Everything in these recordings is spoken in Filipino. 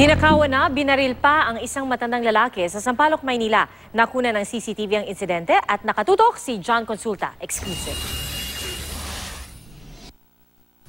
Ninakawan na, binaril pa ang isang matandang lalaki sa Sampaloc, Maynila. Nakuna ng CCTV ang insidente at nakatutok si John Consulta. Exclusive.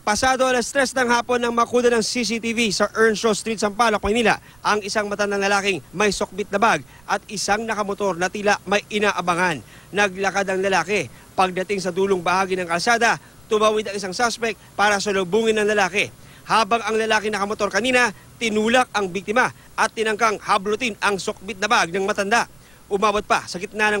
Pasado alas 3 ng hapon nang makuna ng CCTV sa Earnshaw Street, Sampaloc, Maynila, ang isang matandang lalaking may sokbit na bag at isang nakamotor na tila may inaabangan. Naglakad ang lalaki. Pagdating sa dulong bahagi ng kalsada, tumawid ang isang suspect para salubungin ng lalaki. Habang ang lalaki nakamotor kanina, tinulak ang biktima at tinangkang hablutin ang sokbit na bag ng matanda. Umabot pa sa gitna ng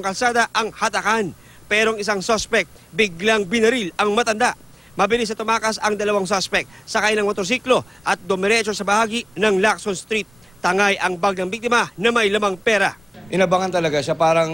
kalsada ang hatakan. Pero ang isang suspect biglang binaril ang matanda. Mabilis na tumakas ang dalawang suspect sakay ng motorsiklo at dumiretso sa bahagi ng Lacson Street. Tangay ang bag ng biktima na may lamang pera. inabangan talaga siya parang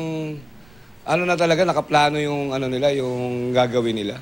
ano na talaga nakaplano yung ano nila yung gagawin nila.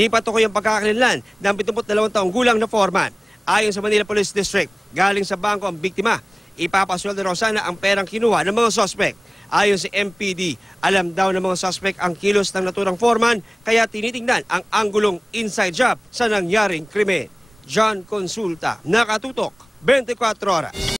Di patukoy ang pagkakalinlan ng 72 taong gulang na foreman. Ayon sa Manila Police District, galing sa bangko ang biktima. Ipapasweldo raw sana ang perang kinuha ng mga suspect. Ayon si MPD, alam daw ng mga suspect ang kilos ng naturang foreman kaya tinitingnan ang anggulong inside job sa nangyaring krimen. John Consulta, nakatutok, 24 oras.